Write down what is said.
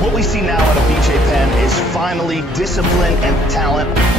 What we see now out of BJ Penn is finally discipline and talent.